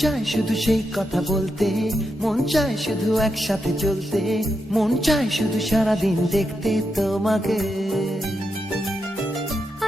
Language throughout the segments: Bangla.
চায় শুধু সেই কথা বলতে। মন চায় শুধু একসাথে চলতে। মন চায় শুধু সারাদিন দেখতে তোমাকে।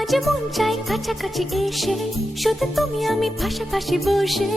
আজ মন চাই কাছাকাছি এসে শুধু তুমি আমি পাশাপাশি বসে।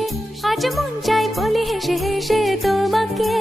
আজ মন চাই বলি হেসে হেসে তোমাকে।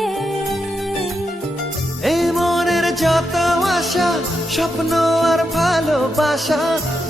এই মনের যত আশা স্বপ্ন আর ভালোবাসা।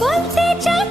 বলতে চাই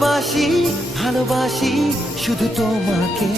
ভালোবাসি ভালোবাসি শুধু তোমাকে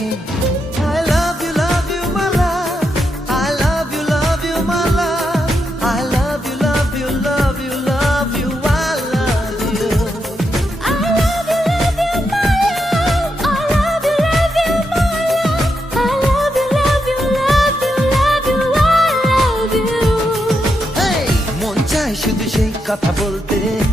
কথা বলতে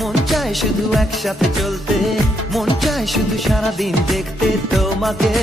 মন চায় শুধু একসাথে চল মন চায় শুধু সারাদিন দেখতে তোমাকে।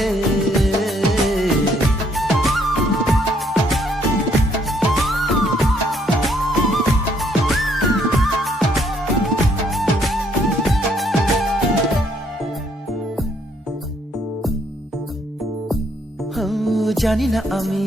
জানি না আমি,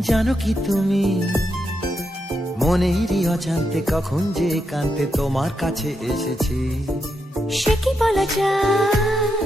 জানো কি তুমি? মনেরই অজান্তে কখন যে কান্তে তোমার কাছে এসেছি। সে কি বলা যায়?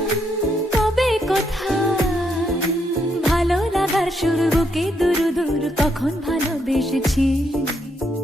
তবে কোথায়? ভালো লাগার শুরু বুকে দূর দূর কখন ভালোবেসেছি।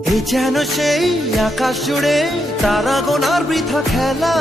এই যেন সেই আকাশ জুড়ে তারা গোনার বৃথা খেলা।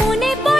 মনে পড়ে